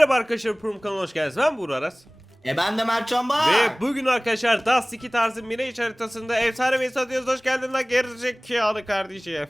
Merhaba arkadaşlar Prum kanalına hoş geldiniz. Ben Buğra Aras. E ben de Mertcan Bağ. Ve bugün arkadaşlar Dust 2 tarzı Mirage haritasında efsane bir satıyoruz. Hoş geldin lan gerizekalı kardeşim.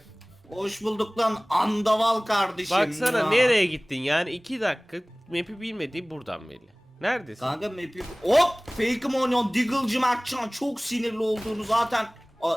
Hoş bulduk lan andaval kardeşim. Baksana Ya. nereye gittin yani 2 dakika map'i bilmediği buradan belli. Neredesin? Kanka map'i... Hop! Fake'im oynuyorsun Diggle'cı Mertcan çok sinirli olduğunu zaten...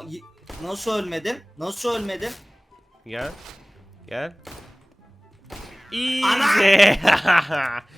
Y- nasıl ölmedin? Nasıl ölmedin? Gel. Gel. Easy.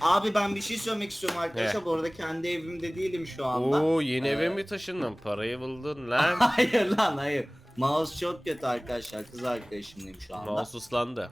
Abi ben bir şey söylemek istiyorum arkadaşlar. Bu arada kendi evimde değilim şu anda. Oo yeni eve mi taşındın? Parayı buldun lan. hayır lan hayır. Mouse çok kötü arkadaşlar. Kız arkadaşımdayım şu anda. Mouse ıslandı.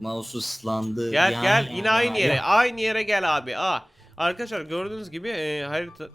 Mouse ıslandı. Gel Ya, gel ya, yine aynı yere. Aynı yere gel abi. Aa. Arkadaşlar gördüğünüz gibi e, harita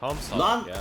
tam Lan! ya.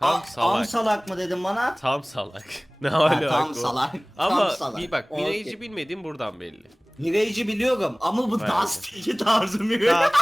Tam salak. Am salak mı dedin bana? Tam salak. ne Ha, hala tam salak. Ama tam salak. bir bak. Mirage'i bilmediğim buradan belli. Mirage'i biliyorum ama bu Evet. Dust 2 tarzı Mirage.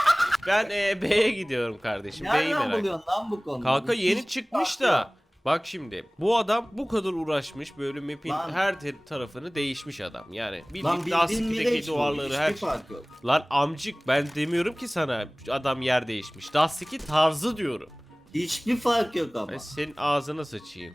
Ben e, B'ye gidiyorum kardeşim. B'yi merak. buluyorsun lan bu konuyu? Kanka Hiç yeni çıkmış fark yok. da. Bak şimdi bu adam bu kadar uğraşmış böyle map'in Lan. her tarafını değişmiş adam. Yani bildiğin Dust bildiğin 2'deki Mirage bu. duvarları her yok. Lan amcık ben demiyorum ki sana adam yer değişmiş. Dust 2 tarzı diyorum. Hiçbir fark yok ama. Ben senin ağzına sıçayım.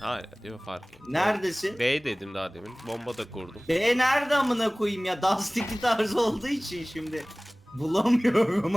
Hayır diyor fark yok. Neredesin? B dedim daha demin. Bomba da kurdum. B nerede amına koyayım ya? 2 tarzı olduğu için şimdi bulamıyorum.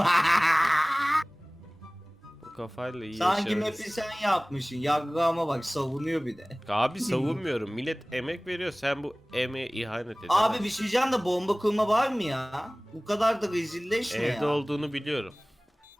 Bu kafayla iyi Sanki yaşarız. map'i sen yapmışsın. Yagrağıma bak savunuyor bir de. Abi savunmuyorum. Millet emek veriyor. Sen bu emeğe ihanet ediyorsun. Abi bir şey diyeceğim de bomba kurma var mı ya? Bu kadar da rezilleşme Evde ya. olduğunu biliyorum.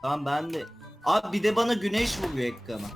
Tamam ben de. Abi bir de bana güneş vuruyor ekrana.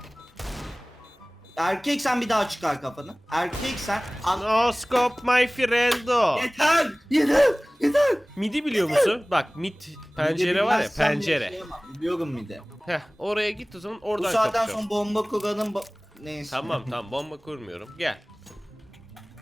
Erkek sen bir daha çıkar kafanı. Erkek sen. An No scope my friendo. yeter! Yeter! Yeter! Midi biliyor musun? Bak mid pencere var ya bilmezsem pencere. yaşayamam. Biliyorum mide. Heh oraya git o zaman Bu oradan saatten kapacağım. sonra bomba kuranın ba- neyse. Tamam tamam bomba kurmuyorum. Gel.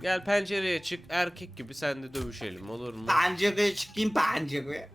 Gel pencereye çık erkek gibi sen de dövüşelim olur mu? Pencereye çıkayım pencereye.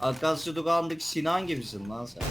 Akasya Duran'daki Sinan gibisin lan sen.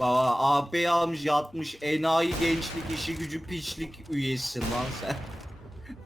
Baba AP almış yatmış enayi gençlik işi gücü piçlik üyesisin lan sen.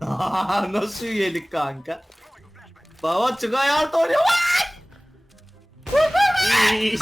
Nasıl üyelik kanka? Baba tryhard oynuyor. Easy.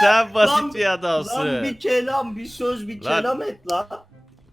Sen basit Lan- bir adamsın. Lan bir kelam bir söz bir Lan. kelam et lan.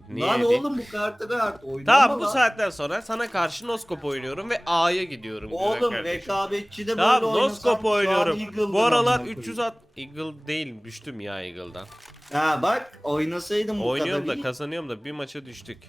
Niye lan değil? oğlum bu kartı kart oynama Tamam bu lan. saatten sonra sana karşı noskop oynuyorum ve A'ya gidiyorum. güzel Oğlum kardeşim. rekabetçide böyle Tamam oynasam noskop şu an oynuyorum. Bu aralar amına 300 koyayım. at Eagle değil düştüm ya Eagle'dan. Ha bak oynasaydım bu Oynuyorum kadar da iyi. kazanıyorum da bir maça düştük.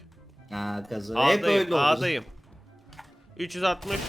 Ha kazan. Hep A'dayım öyle olur. A'dayım. 360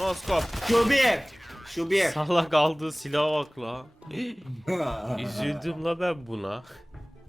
noskop. Şu bir. Şu bir. Salak aldığı silaha bak la. Üzüldüm la ben buna.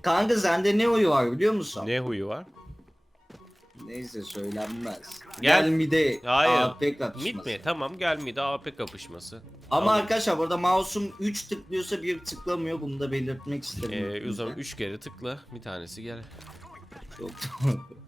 Kanka sende ne oyu var biliyor musun? Ne huyu var? Neyse söylenmez. Gel. Gel mide. Hayır. AP kapışması. Mid mi? Tamam gel mid AP kapışması. Ama Tamam. arkadaşlar burada mouse'um 3 tıklıyorsa bir tıklamıyor. Bunu da belirtmek istedim. Ee, o zaman 3 kere tıkla bir tanesi gel. Çok,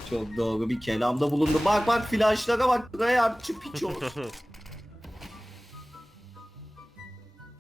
çok doğru bir kelamda bulundu. Bak bak flashlara bak. Rayarçı piç olsun.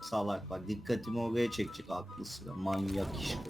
Salak bak dikkatimi oraya çekecek aklı sıra. Manyak iş bu.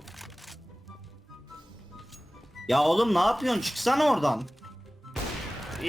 Ya oğlum ne yapıyorsun? Çıksana oradan.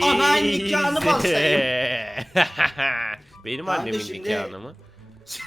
Ana, nikahını basayım. Benim annemin şimdi- nikahını mı?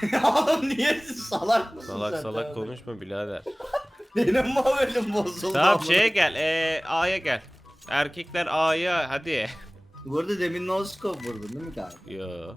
oğlum niye salak mısın Salak sen? salak konuşma birader. Benim moralim bozuldu. Tamam amına. şeye gel. Ee, A'ya gel. Erkekler A'ya hadi. Burada demin no scope vurdun değil mi kanka? Yo.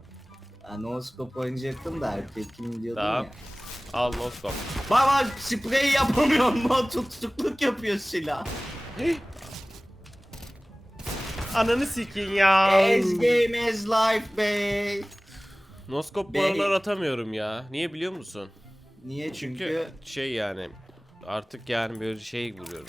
Ya no scope oynayacaktım da erkek kim diyordun Tamam. ya. Al noskop. Bak bak sprey yapamıyorum mu? Tutukluk yapıyor silah. Ananı sikin ya. As game as life be. Noskop bu Bey. aralar atamıyorum ya. Niye biliyor musun? Niye Çünkü, çünkü? şey yani artık yani böyle şey vuruyorum.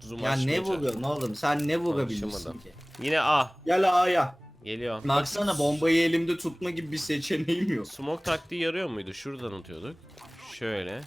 Zoom Ya ne açmaya vuruyorsun oğlum? Sen ne vurabilirsin Konuşamadım. ki? Yine A. Gel A'ya. Geliyor. Baksana bombayı elimde tutma gibi bir seçeneğim yok. Smoke taktiği yarıyor muydu? Şuradan atıyorduk. Şöyle.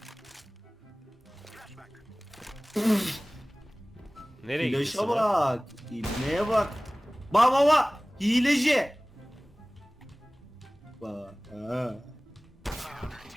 Nereye gitti Flaşa smoke? bak. İbneye bak. Bak bak bak. Hileci. Bak. Ha.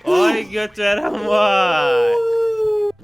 Ay göt veren vay.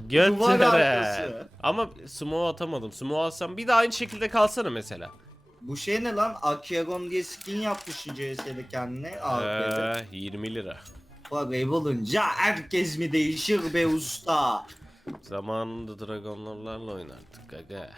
Göt Duvar veren. arkası. Ama smoke atamadım. Smoke alsam bir daha aynı şekilde kalsana mesela. Bu şey ne lan? Akyagon diye skin yapmışsın CS'de kendine. AWP'de. Ee, 20 lira. Parayı bulunca herkes mi değişir be usta? Zamanında dragonlarla oynardık aga.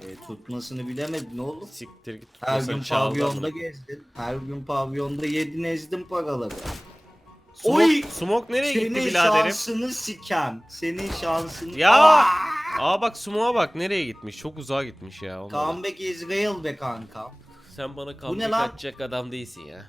E, tutmasını bilemedin oğlum. Siktir git. Her gün pavyonda gezdin. Her gün pavyonda yedin ezdin paraları. Oy! smoke nereye gitti Senin biraderim? şansını siken. Senin şansını... Ya! Aa! Aa bak smoke'a bak nereye gitmiş? Çok uzağa gitmiş ya. ondan. Comeback Israel be kanka. Sen bana comeback lan? atacak adam değilsin ya.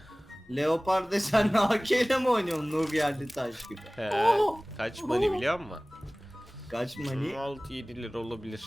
Leopard desen AK ile mi oynuyorsun Nur Yerli Taş gibi? He. Oo! Kaç money biliyor musun? Kaç money? 6-7 lira olabilir.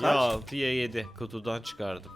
Kaç? Ya 6 ya 7 kutudan çıkardım.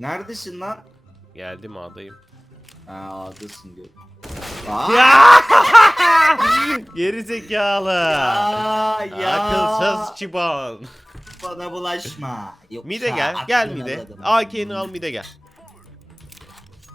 Neredesin lan? Geldim ağdayım. Ha adasın diyor. Aa! Ya! Geri zekalı. Ya, ya. Akılsız çıban. Bana bulaşma. Yoksa Mide gel, gel mide. AK'ni al mide gel.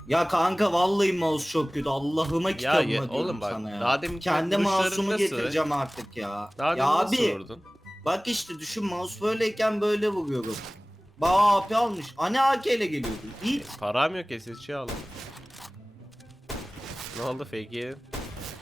Ya kanka vallahi mouse çok kötü. Allah'ıma Ya, kitabıma ya diyorum oğlum bak, sana ya. daha demin Kendi mouse'umu nasıl? getireceğim artık ya. Daha ya abi vurdun? bak işte düşün mouse böyleyken böyle vuruyorum. Bağ AP almış. Hani AK ile geliyordun. İyi. Param yok SSC al. Ne oldu fake yedin?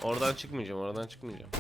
Oradan çıkmayacağım, oradan çıkmayacağım.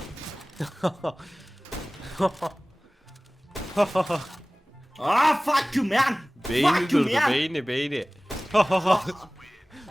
Aa fuck you man. beyni fuck you durdu, man. beyni, beyni.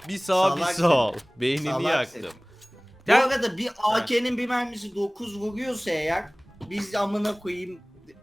bir sağ bir Salaksın. sol. Beynini Salaksın. yaktım. Bu Gel. arada bir AK'nin bir mermisi 9 vuruyorsa eğer biz amına koyayım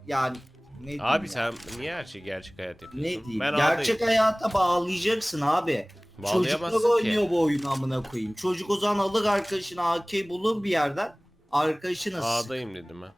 yani ne diyeyim Abi ya? sen niye her şeyi gerçek hayat yapıyorsun? ne diyeyim? Ben Gerçek ağdayım. hayata bağlayacaksın abi. Çocuklar Bağlayamazsın ki. oynuyor bu oyunu amına koyayım. Çocuk o zaman alır arkadaşını AK bulur bir yerden. Arkadaşına sık, Ağdayım dedim ha.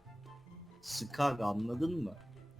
sıkar anladın mı?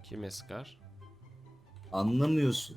Kime sıkar? Anlamıyorsun.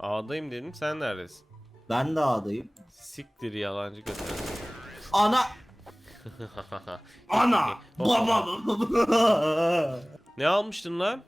Ağdayım dedim sen neredesin? Ben de ağdayım. Siktir yalancı götür. Ana! Ana! Baba! ne almıştın lan?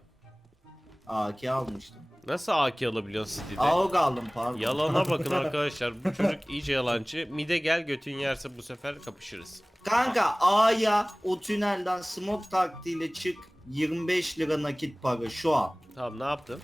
AK almıştım. Nasıl AK alabiliyorsun City'de? AUG aldım pardon. Yalana bakın arkadaşlar. Bu çocuk iyice yalancı. Mide gel götün yerse bu sefer kapışırız. Kanka A'ya o tünelden smoke taktiğiyle çık 25 lira nakit para şu an. Tamam ne yaptın?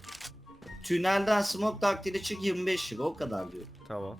Tünelden smoke taktiğiyle çık 25 lira o kadar diyor. Tamam.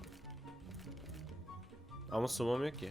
Ama sumam yok ki.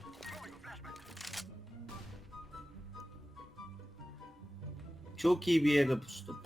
Çok iyi bir yere pustum.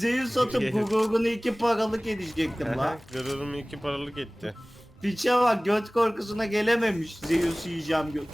Zeus atıp gururunu iki paralık edecektim lan. Gururum iki paralık etti. Piçe bak göt korkusuna gelememiş Zeus'u yiyeceğim göt.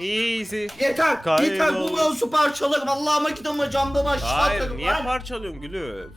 Easy. Yeter Kaybol. yeter bu mouse'u parçalarım Allah'ıma kitabıma camdan aşağı Hayır niye parçalıyorsun gülüm?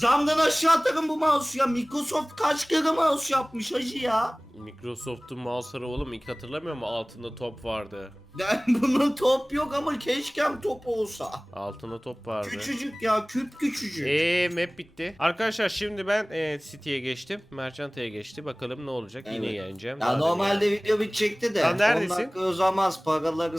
Camdan aşağı atarım bu mouse'u ya Microsoft kaç kere mouse yapmış hacı ya. Microsoft'un mouse'ları oğlum ilk hatırlamıyor musun? Altında top vardı. Ben bunun top yok ama keşkem top olsa. Altında top vardı. Küçücük ya küp küçücük. Eee map bitti. Arkadaşlar şimdi ben e, City'ye geçtim. Merchant'a geçti. Bakalım ne olacak. Yine Evet. yeneceğim. Ya Daha normalde demin video bitecekti de. Sen neredesin? 10 dakika uzamaz paraları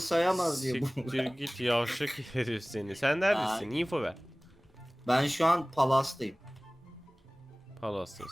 sayamaz diye. Siktir git yavşak herif seni. Sen neredesin? Info ver. Ben şu an Palas'tayım. Palas'tasın.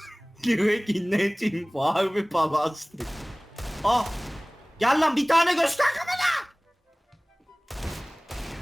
Direkt netim var bir Palas'tayım. Ah! Gel lan bir tane göster kamera!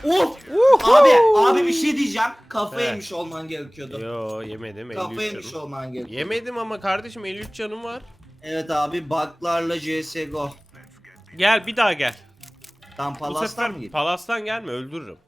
Of! Abi, abi bir şey diyeceğim. Kafa yemiş olman gerekiyordu. Yo yemedim. Kafa 53 yemiş canım. olman gerekiyordu. Yemedim ama kardeşim 53 canım var. Evet abi baklarla CSGO. Gel bir daha gel. Tam Bu Palas'tan sefer mı gittin? Palas'tan gelme öldürürüm.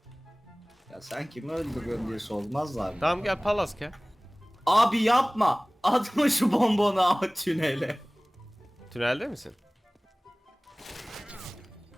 Ya sen kimi öldürüyorsun diye sormazlar mı? Tamam gel Palas gel. Abi yapma. Atma şu bombonu at tünele. Tünelde misin?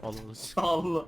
Allah'ını s- Allah.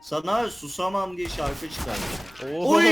Sana susamam diye şarkı çıkardım. Oho! Oy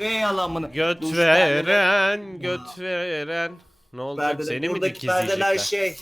rey alamını. Göt perdeleri- veren, göt veren. Ne olacak? perdeler- Seni mi buradaki perdeler dikizleyecekler? şey.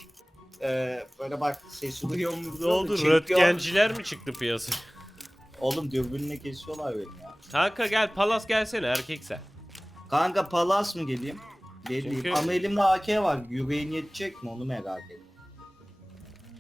Eee böyle bak sesi duyuyor musun? Ne oldu? Çekiyor. Röntgenciler mi çıktı piyasaya? Oğlum dürbünle kesiyorlar beni ya. Kanka gel Palas gelsene erkek sen. Kanka palas mı geleyim? Geleyim. Çünkü- Ama elimde AK var. Yüreğin yetecek mi onu merak ediyorum.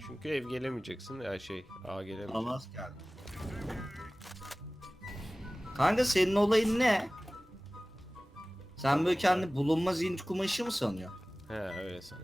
Çünkü ev gelemeyeceksin ya şey A gelemeyeceksin. Palas geldi. Kanka senin olayın ne? Sen böyle kendi bulunmaz inç kumaşı mı sanıyorsun? He öyle sana.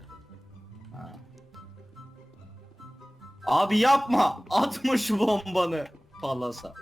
Abi yapma. Atma şu bombanı. Palasa.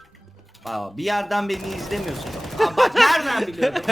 Aa, bir yerden beni izlemiyorsun. Aa, bak nereden biliyordum?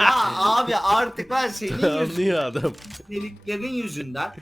ya abi artık ben senin yüzünden, Anlıyor adam. deliklerin yüzünden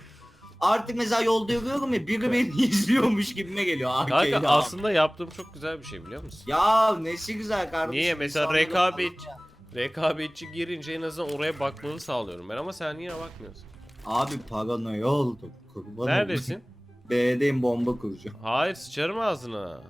artık mesela yolda yürüyorum ya biri beni izliyormuş gibime geliyor. Kanka abi. aslında yaptığım çok güzel bir şey biliyor musun? Ya nesi güzel kardeşim. Niye? Mesela rekabet- falan. Rekabetçi girince en azından oraya bakmanı sağlıyorum ben ama sen yine bakmıyorsun. Abi paranoya oldum. Kurban olayım. Neredesin? B'deyim bomba kuracağım. Hayır sıçarım ağzına.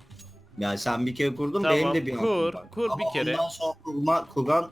Ya sen bir kere kurdun Tamam, benim de bir kur, aklım var. kur bir Ama kere. Ondan sonra kurma, kuran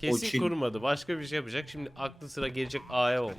Kesin Çin. kurmadı. Başka bir şey yapacak. Şimdi aklı sıra gelecek A'ya olmuş.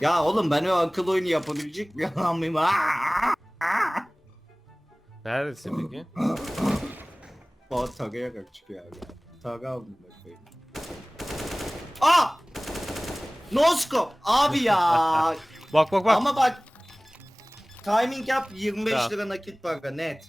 Ya oğlum ben o akıl oyunu yapabilecek bir adam mıyım? Aa! Neredesin peki? Bana tagayarak çıkıyor abi. Taga aldım bakayım. Aa! Noskop! Abi ya! Bak bak bak. Ama bak Timing yap 25 Tamam. lira nakit para net.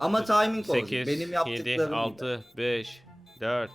Ama timing olsun. 8, Benim 7, yaptıklarım gibi. 6, 5, 4,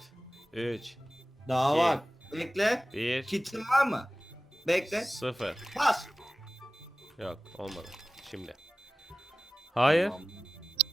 3, Daha var. Bekle. 1, Kitin var mı? Bekle. 0. Bas. Yok olmadı. Şimdi. Hayır. Tamam.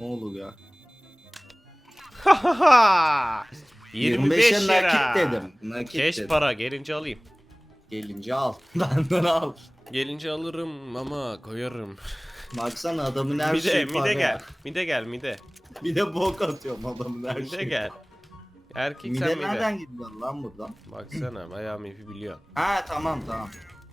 Ne olur ya. 25 25'e lira. nakit dedim. Nakit Keş dedim. para gelince alayım. Gelince al. Benden al. Gelince alırım ama koyarım. Baksana adamın her mide şeyi para. mide gel. Mide gel mide. Bir de bok atıyorum adamın her Mide şeyi. gel. Erkek sen Mide mide. nereden gidiyor lan buradan? Baksana bayağı mipi biliyor. Ha tamam tamam.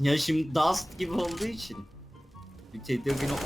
Ya şimdi Dust gibi olduğu için. Bir tedirgin ol-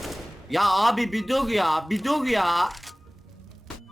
Ya abi bir dur ya bir dur ya.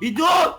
Bir dur.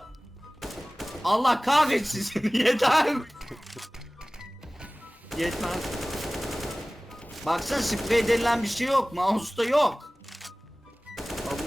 Allah kahretsin seni yeter. Yeter. Baksana sprey denilen bir şey yok. Mouse'da yok.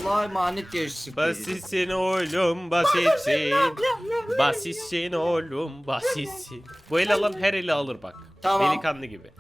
Allah'a emanet ya şu spreyi. Basitsin oğlum basitsin. Basitsin oğlum basitsin. Bu eli alan her eli alır bak. Tamam. Delikanlı gibi.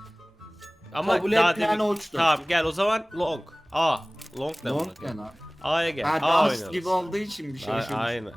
Ama Kabul daha etmeyen demin- uçtu. Tamam gel o zaman long. A. Long ne Long ne lan? A'ya gel. Ha A gibi olduğu için bir şey A-. Aynen.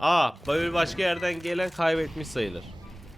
A. Böyle başka yerden gelen kaybetmiş sayılır.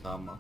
Tamam.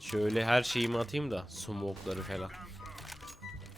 Şöyle her şeyimi atayım da smoke'ları falan.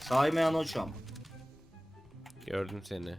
Saymayan hocam. Gördüm seni.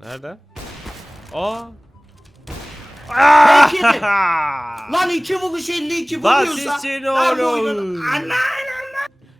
Nerede? Aa. Peki de. Lan iki vuruş 52 vuruyorsa Basitsin ben bu oğlum. oyunun... Ana!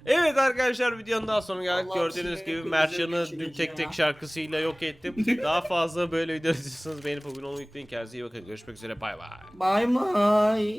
Evet arkadaşlar videonun daha sonra geldik. Allah'ım Gördüğünüz seni gibi Mertcan'ı bir dün tek tek ya. şarkısıyla yok ettim. daha fazla böyle video istiyorsanız beğenip abone olmayı unutmayın. Kendinize iyi bakın. Görüşmek üzere. Bay bay. Bay bay.